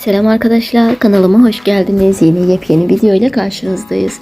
Selam arkadaşlar kanalıma hoş geldiniz. Yeni yepyeni video ile karşınızdayız.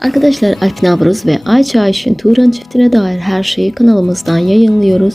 Arkadaşlar Alp Navruz ve Ayça Ayşin Turan çiftine dair her şeyi kanalımızdan yayınlıyoruz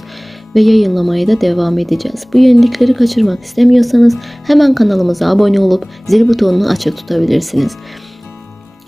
ve yayınlamaya da devam edeceğiz. Bu yenilikleri kaçırmak istemiyorsanız hemen kanalımıza abone olup zil butonunu açık tutabilirsiniz.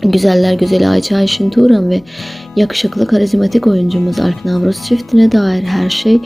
Güzeller güzeli Ayça Ayşin Turan ve yakışıklı karizmatik oyuncumuz Alp Navruz çiftine dair her şey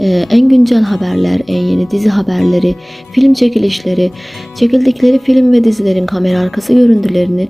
e, en güncel haberler, en yeni dizi haberleri, film çekilişleri, çekildikleri film ve dizilerin kamera arkası görüntülerini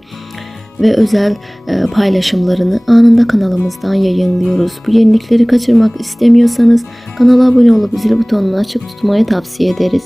ve özel e, paylaşımlarını anında kanalımızdan yayınlıyoruz. Bu yenilikleri kaçırmak istemiyorsanız kanala abone olup zil butonunu açık tutmayı tavsiye ederiz.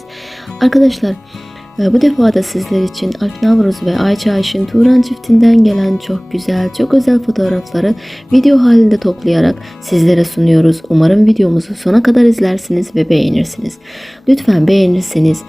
Arkadaşlar e, bu defa da sizler için Alp Navruz ve Ayça Ayşin Turan çiftinden gelen çok güzel, çok özel fotoğrafları video halinde toplayarak sizlere sunuyoruz. Umarım videomuzu sona kadar izlersiniz ve beğenirsiniz. Lütfen beğenirseniz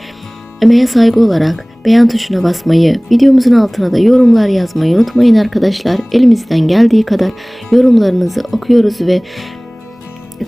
emeğe saygı olarak beğen tuşuna basmayı, videomuzun altına da yorumlar yazmayı unutmayın arkadaşlar. Elimizden geldiği kadar yorumlarınızı okuyoruz ve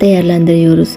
değerlendiriyoruz.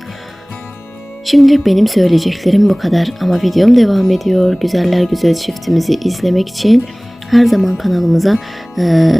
Şimdilik benim söyleyeceklerim bu kadar ama videom devam ediyor. Güzeller güzel çiftimizi izlemek için her zaman kanalımıza e,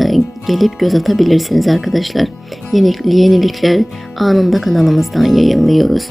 gelip göz atabilirsiniz arkadaşlar. Yeni, yenilikler anında kanalımızdan yayınlıyoruz.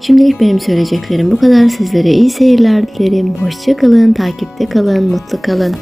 Şimdilik benim söyleyeceklerim bu kadar. Sizlere iyi seyirler dilerim. Hoşça kalın, takipte kalın, mutlu kalın.